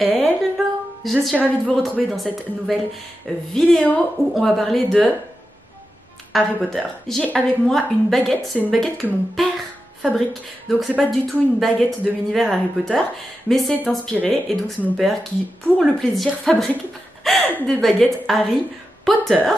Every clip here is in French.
Hello Je suis ravie de vous retrouver dans cette nouvelle vidéo où on va parler de Harry Potter. J'ai avec moi une baguette, c'est une baguette que mon père fabrique. Donc c'est pas du tout une baguette de l'univers Harry Potter, mais c'est inspiré et donc c'est mon père qui, pour le plaisir, fabrique des baguettes Harry Potter.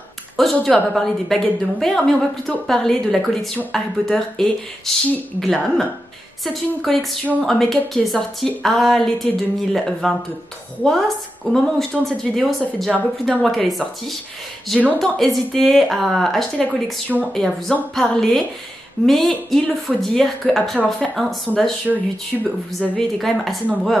Aujourd'hui, on va pas parler des baguettes de mon père, mais on va plutôt parler de la collection Harry Potter et She Glam. C'est une collection en make-up qui est sortie à l'été 2023. Au moment où je tourne cette vidéo, ça fait déjà un peu plus d'un mois qu'elle est sortie. J'ai longtemps hésité à acheter la collection et à vous en parler. Mais il faut dire qu'après avoir fait un sondage sur YouTube, vous avez été quand même assez nombreux à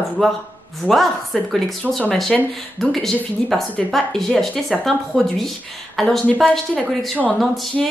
vouloir voir cette collection sur ma chaîne donc j'ai fini par sauter le pas et j'ai acheté certains produits alors je n'ai pas acheté la collection en entier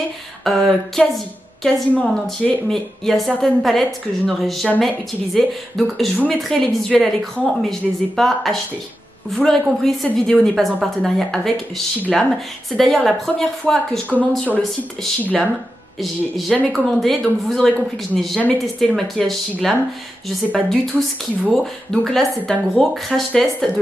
euh, quasi quasiment en entier, mais il y a certaines palettes que je n'aurais jamais utilisées. Donc je vous mettrai les visuels à l'écran, mais je les ai pas achetées. Vous l'aurez compris, cette vidéo n'est pas en partenariat avec Shiglam. C'est d'ailleurs la première fois que je commande sur le site Shiglam j'ai jamais commandé, donc vous aurez compris que je n'ai jamais testé le maquillage Shiglam. Je sais pas du tout ce qu'il vaut. Donc là, c'est un gros crash test de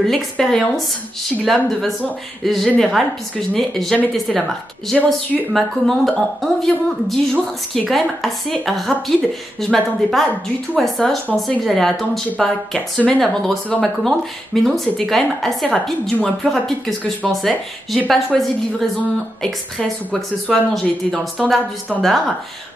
l'expérience Shiglam de façon générale, puisque je n'ai jamais testé la marque. J'ai reçu ma commande en environ 10 jours, ce qui est quand même assez rapide. Je m'attendais pas du tout à ça. Je pensais que j'allais attendre, je sais pas, 4 semaines avant de recevoir ma commande. Mais non, c'était quand même assez rapide, du moins plus rapide que ce que je pensais. J'ai pas choisi de livraison express ou quoi que ce soit. Non, j'ai été dans le standard du standard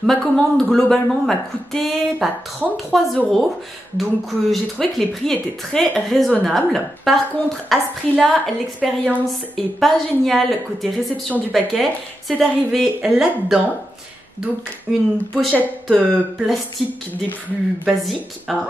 Ma commande globalement m'a coûté pas 33 euros, donc euh, j'ai trouvé que les prix étaient très raisonnables. Par contre, à ce prix-là, l'expérience est pas géniale côté réception du paquet. C'est arrivé là-dedans. Donc une pochette euh, plastique des plus basiques. Hein.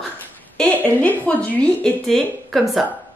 Et les produits étaient comme ça.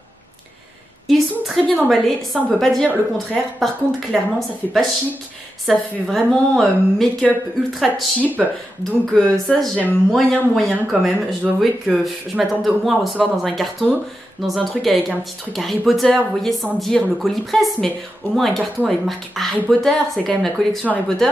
Ils sont très bien emballés, ça on peut pas dire le contraire. Par contre, clairement, ça fait pas chic, ça fait vraiment euh, make-up ultra cheap. Donc euh, ça, j'aime moyen moyen quand même. Je dois avouer que je m'attendais au moins à recevoir dans un carton, dans un truc avec un petit truc Harry Potter, vous voyez, sans dire le colis presse, mais au moins un carton avec marque Harry Potter, c'est quand même la collection Harry Potter.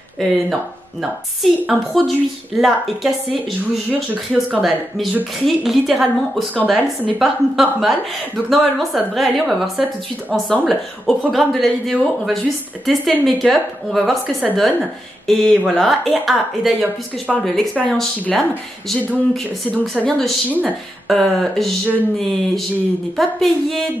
Et non, non. Si un produit là est cassé, je vous jure, je crie au scandale. Mais je crie littéralement au scandale, ce n'est pas normal. Donc normalement ça devrait aller, on va voir ça tout de suite ensemble. Au programme de la vidéo, on va juste tester le make-up, on va voir ce que ça donne. Et voilà. Et ah, et d'ailleurs, puisque je parle de l'expérience Shiglam, j'ai donc, c'est donc, ça vient de Chine. Euh, je n'ai, pas payé,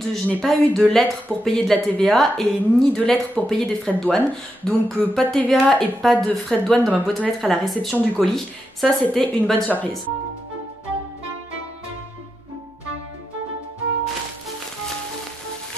je n'ai pas eu de lettre pour payer de la TVA et ni de lettre pour payer des frais de douane. Donc euh, pas de TVA et pas de frais de douane dans ma boîte aux lettres à la réception du colis. Ça, c'était une bonne surprise.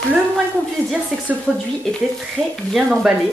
Le moins qu'on puisse dire, c'est que ce produit était très bien emballé.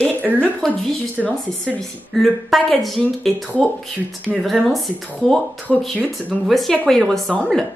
Et le produit justement c'est celui-ci. Le packaging est trop cute, mais vraiment c'est trop trop cute. Donc voici à quoi il ressemble.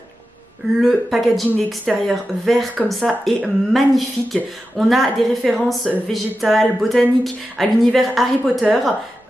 Le packaging extérieur vert comme ça est magnifique. On a des références végétales, botaniques à l'univers Harry Potter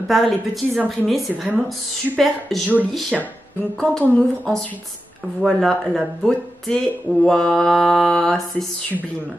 par les petits imprimés. C'est vraiment super joli. Donc quand on ouvre ensuite, voilà la beauté. Waouh, c'est sublime.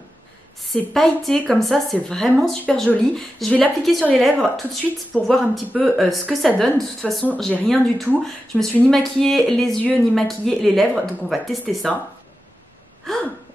C'est pailleté comme ça, c'est vraiment super joli. Je vais l'appliquer sur les lèvres tout de suite pour voir un petit peu euh, ce que ça donne. De toute façon, j'ai rien du tout. Je me suis ni maquillé les yeux, ni maquillé les lèvres. Donc on va tester ça.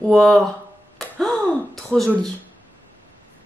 Oh, Trop joli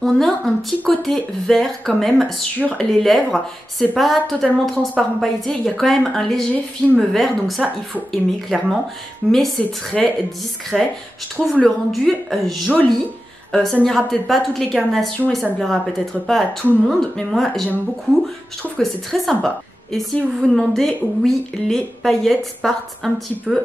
on a un petit côté vert quand même sur les lèvres. C'est pas totalement transparent pailleté, il y a quand même un léger film vert, donc ça il faut aimer clairement. Mais c'est très discret. Je trouve le rendu euh, joli. Euh, ça n'ira peut-être pas à toutes les carnations et ça ne plaira peut-être pas à tout le monde, mais moi j'aime beaucoup, je trouve que c'est très sympa. Et si vous vous demandez, oui, les paillettes partent un petit peu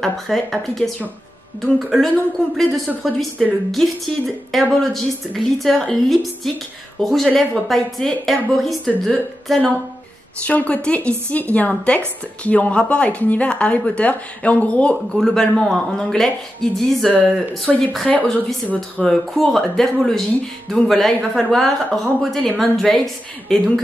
après application. Donc le nom complet de ce produit c'était le Gifted Herbologist Glitter Lipstick rouge à lèvres pailleté herboriste de talent. Sur le côté ici il y a un texte qui est en rapport avec l'univers Harry Potter et en gros globalement hein, en anglais ils disent euh, soyez prêts aujourd'hui c'est votre euh, cours d'herbologie donc voilà il va falloir rempoter les mandrakes et donc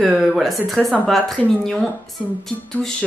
euh, voilà c'est très sympa très mignon c'est une petite touche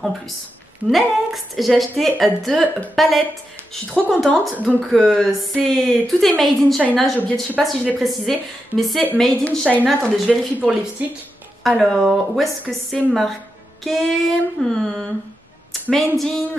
en plus. Next j'ai acheté deux palettes je suis trop contente. Donc c'est tout est made in China. J'ai oublié, je sais pas si je l'ai précisé, mais c'est made in China. Attendez, je vérifie pour le lipstick. Alors, où est-ce que c'est marqué? Hmm.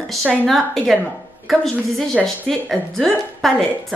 China également. Comme je vous disais, j'ai acheté deux palettes.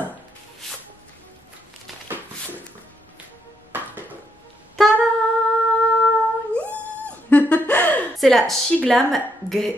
C'est la Shiglam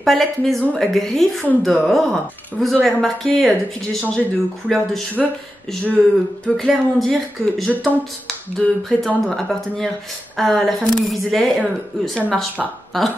palette maison Griffon d'or. Vous aurez remarqué euh, depuis que j'ai changé de couleur de cheveux, je peux clairement dire que je tente de prétendre appartenir à la famille Weasley. Euh, euh, ça ne marche pas. Hein.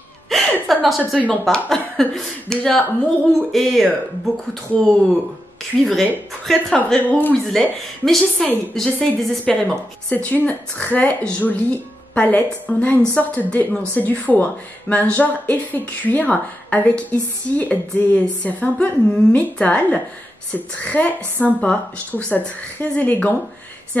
ça ne marche absolument pas. Déjà, mon roux est beaucoup trop cuivré pour être un vrai roux Weasley. Mais j'essaye, j'essaye désespérément. C'est une très jolie palette, on a une sorte de... Bon, c'est du faux, hein, mais un genre effet cuir avec ici des... Ça fait un peu métal. C'est très sympa. Je trouve ça très élégant. C'est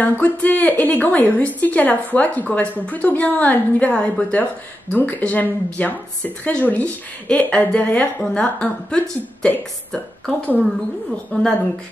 un côté élégant et rustique à la fois qui correspond plutôt bien à l'univers Harry Potter. Donc j'aime bien, c'est très joli. Et euh, derrière, on a un petit texte. Quand on l'ouvre, on a donc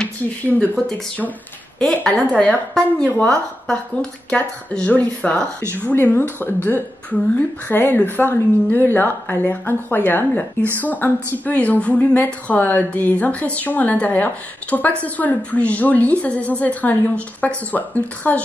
un petit film de protection et à l'intérieur, pas de miroir, par contre quatre jolis phares. Je vous les montre de plus près. Le phare lumineux là a l'air incroyable. Ils sont un petit peu, ils ont voulu mettre euh, des impressions à l'intérieur. Je trouve pas que ce soit le plus joli, ça c'est censé être un lion. Je trouve pas que ce soit ultra,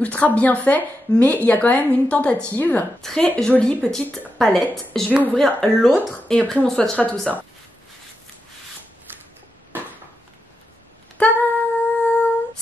ultra bien fait, mais il y a quand même une tentative. Très jolie petite palette. Je vais ouvrir l'autre et après on swatchera tout ça.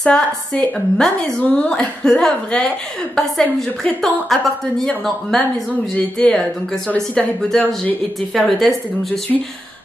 Ça, c'est ma maison, la vraie, pas celle où je prétends appartenir. Non, ma maison où j'ai été, euh, donc sur le site Harry Potter, j'ai été faire le test et donc je suis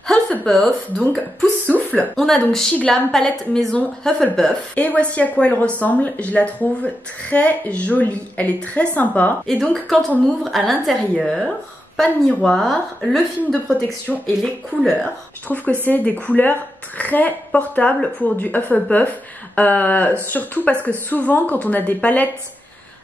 Hufflepuff, donc pouce souffle. On a donc Shiglam, palette maison Hufflepuff. Et voici à quoi elle ressemble. Je la trouve très jolie. Elle est très sympa. Et donc quand on ouvre à l'intérieur, pas de miroir, le film de protection et les couleurs. Je trouve que c'est des couleurs très portables pour du Hufflepuff, euh, surtout parce que souvent quand on a des palettes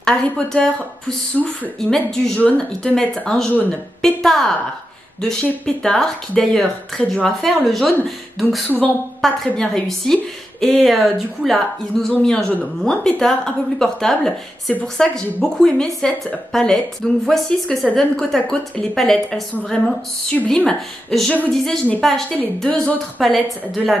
Harry Potter pouce souffle, ils mettent du jaune, ils te mettent un jaune pétard de chez Pétard, qui d'ailleurs très dur à faire le jaune, donc souvent pas très bien réussi. Et euh, du coup là, ils nous ont mis un jaune moins pétard, un peu plus portable. C'est pour ça que j'ai beaucoup aimé cette palette. Donc voici ce que ça donne côte à côte. Les palettes, elles sont vraiment sublimes. Je vous disais, je n'ai pas acheté les deux autres palettes de la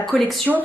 collection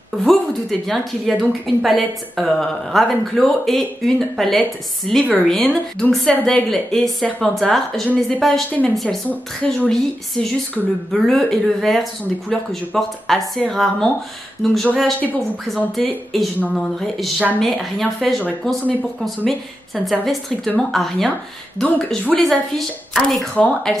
vous vous doutez bien qu'il y a donc une palette euh, Ravenclaw et une palette Slytherin, donc Serre d'Aigle et Serpentard. Je ne les ai pas achetées même si elles sont très jolies, c'est juste que le bleu et le vert, ce sont des couleurs que je porte assez rarement. Donc j'aurais acheté pour vous présenter et je n'en aurais jamais rien fait, j'aurais consommé pour consommer, ça ne servait strictement à rien. Donc je vous les affiche à l'écran, elles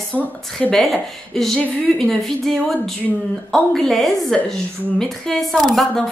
sont très belles. J'ai vu une vidéo d'une anglaise, je vous mettrai ça en barre d'infos,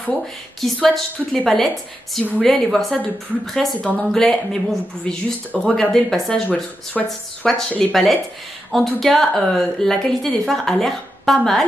qui swatch toutes les palettes. Si vous voulez aller voir ça de plus près, c'est en anglais, mais bon, vous pouvez juste regarder le passage où elle swatch, les palettes. En tout cas, euh, la qualité des fards a l'air pas mal.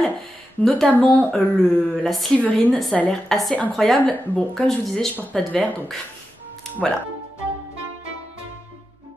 Notamment euh, le, la Slytherin, ça a l'air assez incroyable. Bon, comme je vous disais, je porte pas de verre, donc voilà.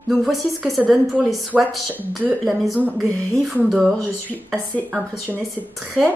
Donc voici ce que ça donne pour les swatchs de la maison Gryffondor. Je suis assez impressionnée, c'est très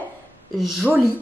joli.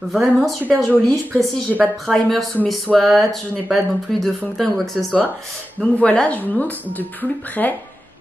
Vraiment super joli. Je précise, j'ai pas de primer sous mes swatchs, je n'ai pas non plus de fond de teint ou quoi que ce soit. Donc voilà, je vous montre de plus près.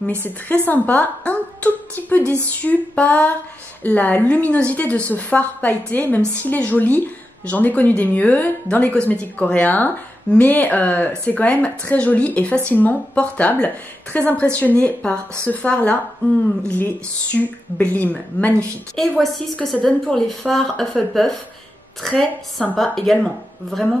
Mais c'est très sympa. Un tout petit peu déçu par la luminosité de ce phare pailleté, même s'il est joli. J'en ai connu des mieux dans les cosmétiques coréens mais euh, c'est quand même très joli et facilement portable. Très impressionné par ce phare là, hum, il est sublime, magnifique. Et voici ce que ça donne pour les phares Hufflepuff, très sympa également, vraiment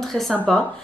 très sympa.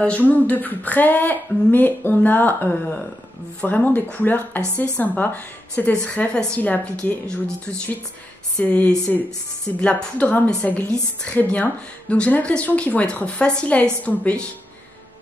Euh, je vous montre de plus près, mais on a euh, vraiment des couleurs assez sympas. C'était très facile à appliquer, je vous dis tout de suite. C'est de la poudre, hein, mais ça glisse très bien. Donc j'ai l'impression qu'ils vont être faciles à estomper.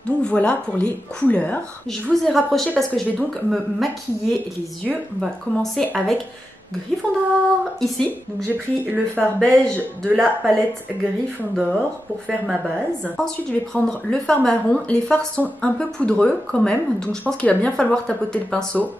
Donc voilà pour les couleurs. Je vous ai rapproché parce que je vais donc me maquiller les yeux. On va commencer avec Gryffondor ici. Donc j'ai pris le fard beige de la palette Gryffondor pour faire ma base. Ensuite je vais prendre le fard marron. Les fards sont un peu poudreux quand même, donc je pense qu'il va bien falloir tapoter le pinceau.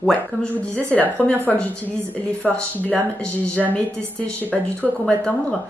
Ouais, comme je vous disais, c'est la première fois que j'utilise les fards Shiglam. J'ai jamais testé, je sais pas du tout à quoi m'attendre.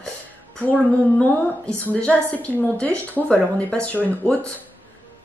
Pour le moment, ils sont déjà assez pigmentés, je trouve. Alors, on n'est pas sur une haute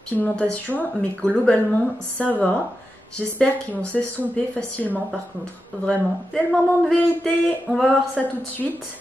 pigmentation, mais globalement, ça va. J'espère qu'ils vont s'estomper facilement par contre, vraiment. C'est le moment de vérité, on va voir ça tout de suite.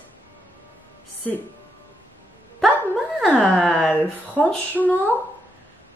C'est pas mal, franchement.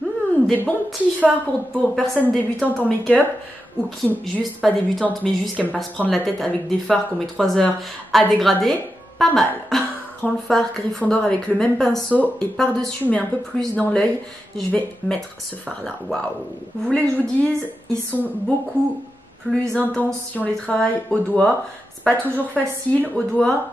Hmm, des bons petits fards pour, personnes débutantes en make-up ou qui, juste pas débutantes, mais juste qui aiment pas se prendre la tête avec des fards qu'on met 3 heures à dégrader. Pas mal. prends le fard Gryffondor avec le même pinceau et par-dessus mais un peu plus dans l'œil, je vais mettre ce fard là. Waouh Vous voulez que je vous dise, ils sont beaucoup plus intenses si on les travaille au doigt. C'est pas toujours facile au doigt,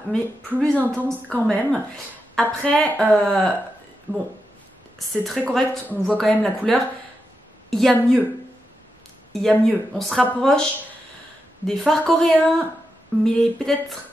mais plus intense quand même. Après, euh, bon, c'est très correct, on voit quand même la couleur. Il y a mieux. Il y a mieux. On se rapproche des fards coréens, mais peut-être...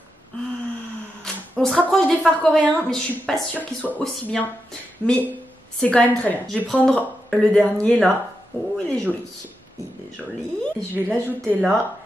On se rapproche des fards coréens, mais je suis pas sûre qu'ils soient aussi bien. Mais c'est quand même très bien. Je vais prendre le dernier là. Oh, il est joli. Il est joli. Je vais l'ajouter là.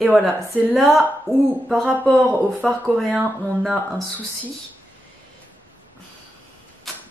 Et voilà, c'est là où par rapport aux fards coréens, on a un souci.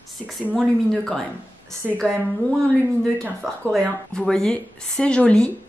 C'est que c'est moins lumineux quand même. C'est quand même moins lumineux qu'un phare coréen. Vous voyez, c'est joli.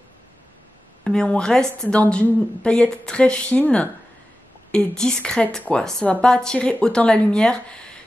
Mais on reste dans une paillette très fine et discrète quoi. Ça va pas attirer autant la lumière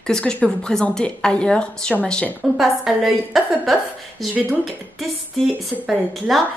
que ce que je peux vous présenter ailleurs sur ma chaîne. On passe à l'œil Hufflepuff. Je vais donc tester cette palette là.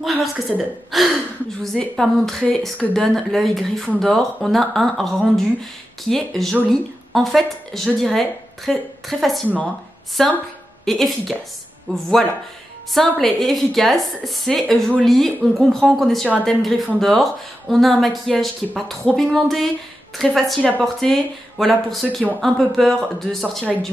On va voir ce que ça donne. je vous ai pas montré ce que donne l'œil Gryffondor. On a un rendu qui est joli. En fait, je dirais très, très facilement, hein, simple et efficace. Voilà. Simple et efficace, c'est joli, on comprend qu'on est sur un thème Gryffondor, on a un maquillage qui est pas trop pigmenté, très facile à porter. Voilà, pour ceux qui ont un peu peur de sortir avec du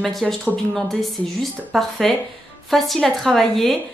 maquillage trop pigmenté, c'est juste parfait. Facile à travailler,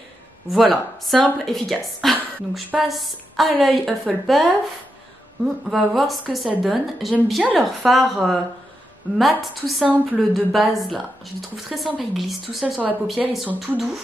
voilà, simple, efficace. Donc je passe à l'œil Hufflepuff, on va voir ce que ça donne. J'aime bien leur phare euh, mat tout simple de base là. Je les trouve très simples, ils glissent tout seuls sur la paupière, ils sont tout doux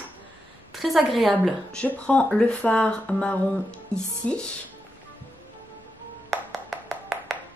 très agréable. Je prends le phare marron ici.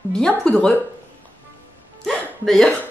Bien poudreux. D'ailleurs,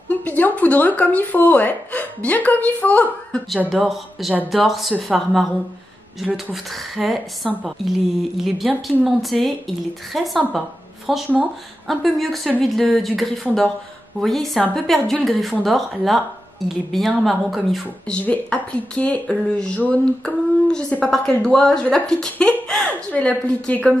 bien poudreux comme il faut, ouais. Bien comme il faut. J'adore, j'adore ce phare marron. Je le trouve très sympa. Il est, bien pigmenté, il est très sympa. Franchement, un peu mieux que celui de, du Gryffondor. Vous voyez, il s'est un peu perdu le Gryffondor. Là, il est bien marron comme il faut. Je vais appliquer le jaune comme je sais pas par quel doigt je vais l'appliquer. je vais l'appliquer comme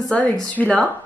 ça avec celui-là.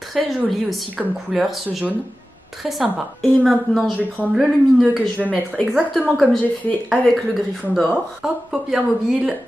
Très joli aussi comme couleur ce jaune. Très sympa. Et maintenant je vais prendre le lumineux que je vais mettre exactement comme j'ai fait avec le griffon d'or. Hop, paupière mobile.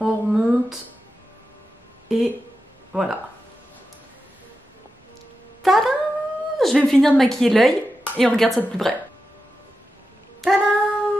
On remonte. Et voilà. Tadam Je vais me finir de maquiller l'œil et on regarde ça de plus près. Tadam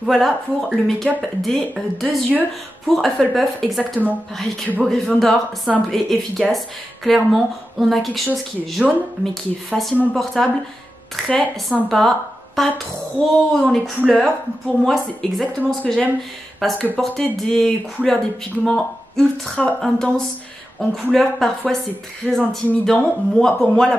voilà pour le make-up des euh, deux yeux pour Hufflepuff, exactement pareil que pour Gryffondor, simple et efficace. Clairement, on a quelque chose qui est jaune, mais qui est facilement portable, très sympa, pas trop dans les couleurs. Pour moi, c'est exactement ce que j'aime, parce que porter des couleurs, des pigments ultra intenses, en couleur, parfois c'est très intimidant, moi, pour moi la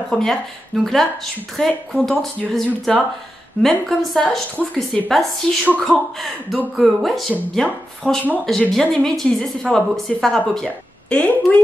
première. Donc là, je suis très contente du résultat. Même comme ça, je trouve que c'est pas si choquant. Donc euh, ouais, j'aime bien. Franchement, j'ai bien aimé utiliser ces fards, à, ces fards à paupières. Et oui,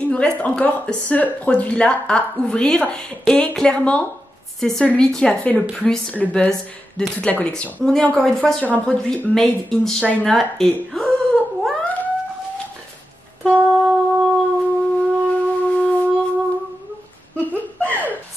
il nous reste encore ce produit-là à ouvrir. Et clairement, c'est celui qui a fait le plus le buzz de toute la collection. On est encore une fois sur un produit made in China et...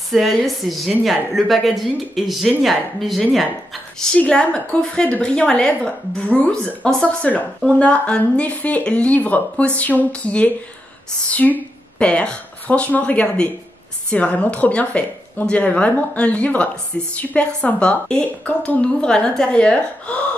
Sérieux, c'est génial. Le packaging est génial, mais génial. Shiglam, coffret de brillant à lèvres, Bruise, ensorcelant. On a un effet livre potion qui est super. Franchement, regardez, c'est vraiment trop bien fait. On dirait vraiment un livre, c'est super sympa. Et quand on ouvre à l'intérieur,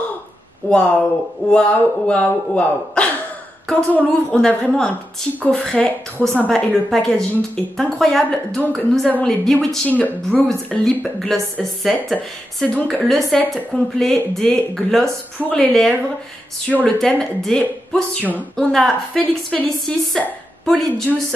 waouh, waouh, waouh, waouh. Quand on l'ouvre, on a vraiment un petit coffret trop sympa et le packaging est incroyable. Donc nous avons les Bewitching Bruise Lip Gloss Set. C'est donc le set complet des gloss pour les lèvres sur le thème des potions. On a Felix Felicis Polyjuice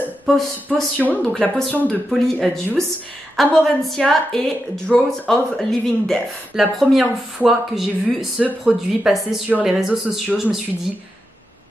Potion, donc la potion de Polyjuice, Amorencia et Draws of Living Death. La première fois que j'ai vu ce produit passer sur les réseaux sociaux, je me suis dit,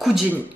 coup de génie.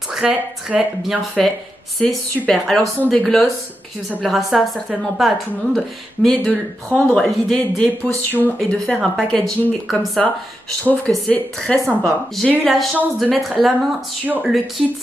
Très très bien fait, c'est super. Alors ce sont des glosses, que ça plaira ça certainement pas à tout le monde, mais de prendre l'idée des potions et de faire un packaging comme ça, je trouve que c'est très sympa. J'ai eu la chance de mettre la main sur le kit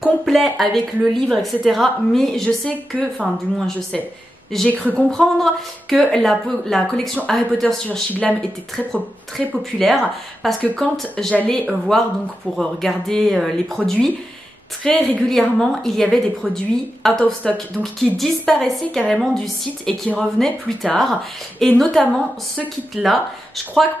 complet avec le livre, etc. Mais je sais que, enfin du moins je sais, j'ai cru comprendre que la, collection Harry Potter sur Shiglam était très, très populaire parce que quand j'allais voir donc pour regarder euh, les produits, très régulièrement il y avait des produits out of stock donc qui disparaissaient carrément du site et qui revenaient plus tard. Et notamment ce kit là je crois que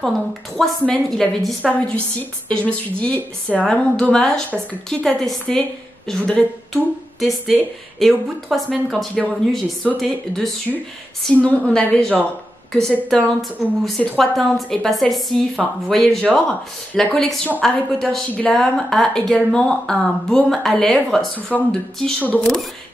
pendant trois semaines il avait disparu du site et je me suis dit c'est vraiment dommage parce que quitte à tester je voudrais tout tester. Et au bout de trois semaines, quand il est revenu, j'ai sauté dessus. Sinon, on avait genre que cette teinte ou ces trois teintes et pas celle-ci, enfin vous voyez le genre. La collection Harry Potter Shiglam a également un baume à lèvres sous forme de petit chaudron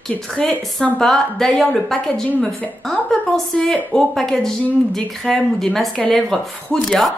qui est très sympa. D'ailleurs le packaging me fait un peu penser au packaging des crèmes ou des masques à lèvres Frudia.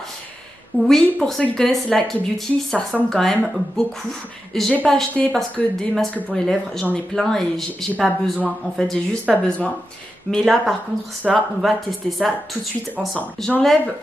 Oui, pour ceux qui connaissent la K-Beauty, ça ressemble quand même beaucoup. J'ai pas acheté parce que des masques pour les lèvres, j'en ai plein et j'ai pas besoin en fait, j'ai juste pas besoin. Mais là par contre ça, on va tester ça tout de suite ensemble. J'enlève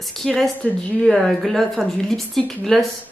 ce qui reste du, euh, gloss, enfin, du lipstick gloss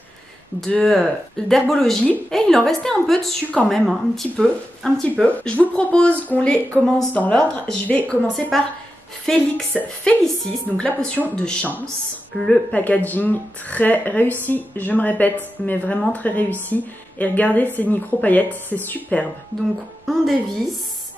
euh, d'herbologie et il en restait un peu dessus quand même, hein, un petit peu, un petit peu. Je vous propose qu'on les commence dans l'ordre. Je vais commencer par Félix Félicis, donc la potion de chance. Le packaging très réussi, je me répète, mais vraiment très réussi. Et regardez ces micro paillettes, c'est superbe. Donc on dévisse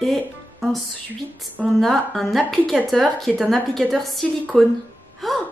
et ensuite on a un applicateur qui est un applicateur silicone. Oh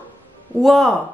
Waouh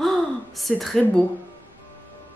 oh, C'est très beau.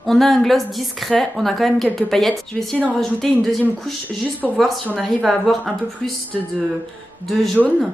On a un gloss discret, on a quand même quelques paillettes. Je vais essayer d'en rajouter une deuxième couche juste pour voir si on arrive à avoir un peu plus de, de, jaune.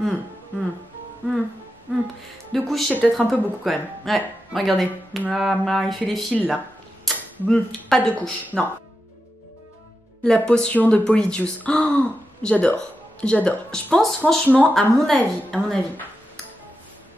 Hum, hum, hum, Deux couches, c'est peut-être un peu beaucoup quand même. Ouais, regardez. Ah, il fait les fils là. pas deux couches, non. La potion de Polyjuice. Oh, j'adore. J'adore. Je pense franchement, à mon avis, à mon avis,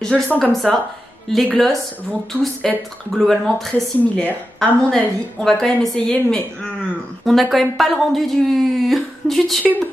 je le sens comme ça, les glosses vont tous être globalement très similaires. À mon avis, on va quand même essayer, mais hmm, on n'a quand même pas le rendu du, tube.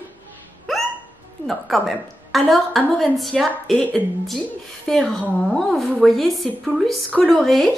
non, quand même. Alors, Amorencia est différent. Vous voyez, c'est plus coloré.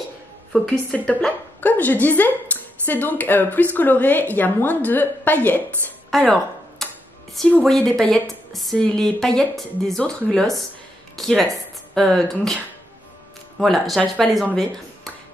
Focus, s'il te plaît. Comme je disais, c'est donc euh, plus coloré. Il y a moins de paillettes. Alors, si vous voyez des paillettes, c'est les paillettes des autres glosses qui restent. Euh, donc voilà, j'arrive pas à les enlever.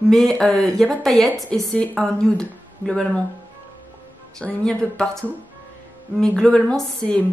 Mais euh, il n'y a pas de paillettes et c'est un nude globalement. J'en ai mis un peu partout. Mais globalement c'est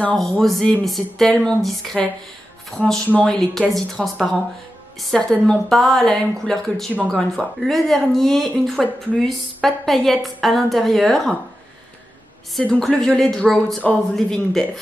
un rosé mais c'est tellement discret. Franchement il est quasi transparent. Certainement pas la même couleur que le tube encore une fois. Le dernier, une fois de plus, pas de paillettes à l'intérieur. C'est donc le violet de Roads of Living Death.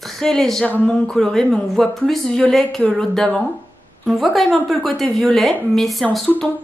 Très légèrement coloré, mais on voit plus violet que l'autre d'avant. On voit quand même un peu le côté violet, mais c'est en sous-ton.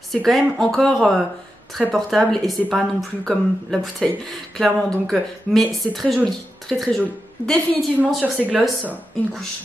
C'est quand même encore euh, très portable et c'est pas non plus comme la bouteille, clairement. Donc, euh, mais c'est très joli, très très joli. Définitivement sur ces glosses, une couche.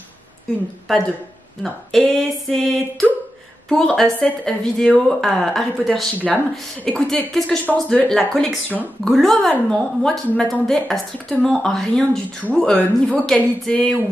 Une, pas deux. Non. Et c'est tout pour euh, cette vidéo à Harry Potter Shiglam. Écoutez, qu'est-ce que je pense de la collection? Globalement, moi qui ne m'attendais à strictement rien du tout, euh, niveau qualité ou,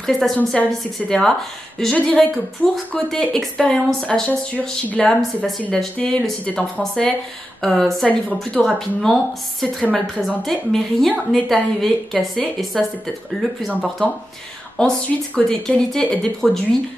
prestation de service, etc. Je dirais que pour ce côté expérience achat sur Shiglam, c'est facile d'acheter, le site est en français, euh, ça livre plutôt rapidement, c'est très mal présenté, mais rien n'est arrivé cassé, et ça c'est peut-être le plus important. Ensuite, côté qualité des produits,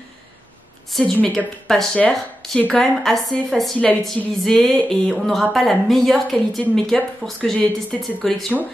c'est du make-up pas cher qui est quand même assez facile à utiliser et on n'aura pas la meilleure qualité de make-up pour ce que j'ai testé de cette collection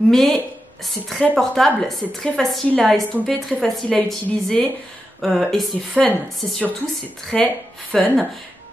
mais c'est très portable, c'est très facile à estomper, très facile à utiliser euh, et c'est fun, c'est surtout c'est très fun.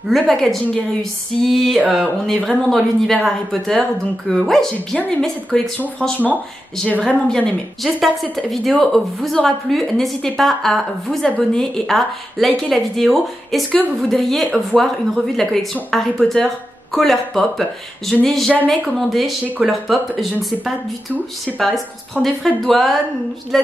Le packaging est réussi, euh, on est vraiment dans l'univers Harry Potter, donc euh, ouais j'ai bien aimé cette collection, franchement j'ai vraiment bien aimé. J'espère que cette vidéo vous aura plu, n'hésitez pas à vous abonner et à liker la vidéo. Est-ce que vous voudriez voir une revue de la collection Harry Potter? Colourpop. Je n'ai jamais commandé chez Colourpop, je ne sais pas du tout, je sais pas, est-ce qu'on se prend des frais de douane, de la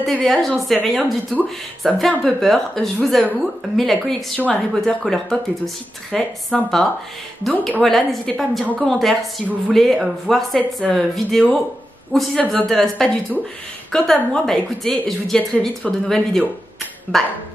TVA, j'en sais rien du tout. Ça me fait un peu peur, je vous avoue, mais la collection Harry Potter Colourpop est aussi très sympa. Donc voilà, n'hésitez pas à me dire en commentaire si vous voulez euh, voir cette euh, vidéo ou si ça vous intéresse pas du tout. Quant à moi, bah écoutez, je vous dis à très vite pour de nouvelles vidéos. Bye